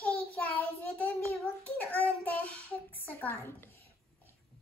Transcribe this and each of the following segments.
Okay guys, we're going to be working on the hexagon.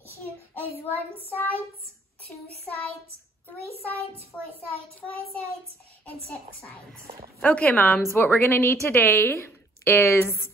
Here is one side, two sides, three sides, four sides, five sides, and six sides. Okay, moms, what we're gonna need today is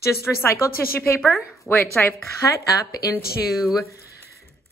just recycled tissue paper, which I've cut up into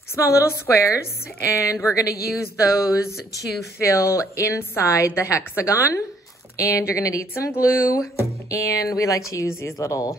small little squares, and we're gonna use those to fill inside the hexagon. And you're gonna need some glue, and we like to use these little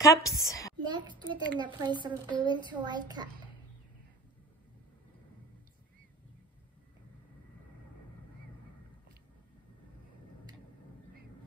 cups. Next, we're gonna place some glue into a cup.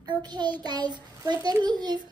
Okay guys, we're gonna use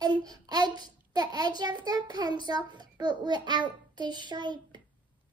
an edge, the edge of the pencil, but without the sharp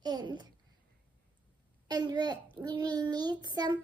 end. And we, need some,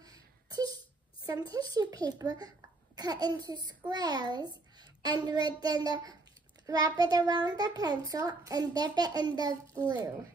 some tissue paper cut into squares, and gonna wrap it around the pencil and dip it in the glue.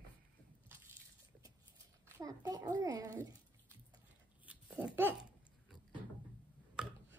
Wrap it around, dip it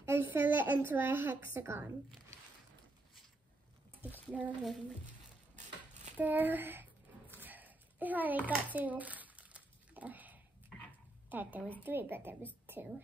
and fill it into a hexagon. There, I got to, uh, thought there was three, but there was two.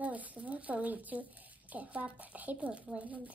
That was supposed to get wrapped paper around.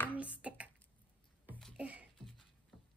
On stick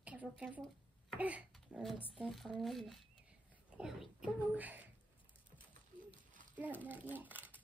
careful, careful. Oh, it's still on. There we go. No, not yet.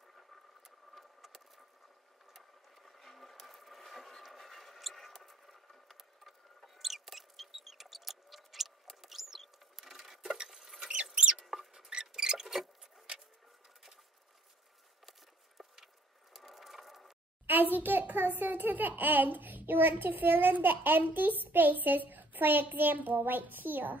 As you get closer to the end, you want to fill in the empty spaces, for example, right here.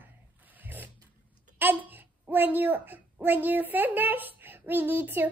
And when you when you finish, we need to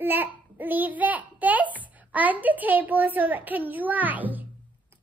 let leave it this on the table so it can dry.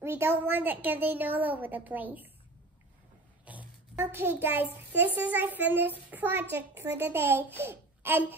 We don't want it getting all over the place. Okay guys, this is our finished project for the day. And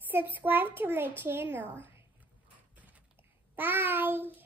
subscribe to my channel. Bye.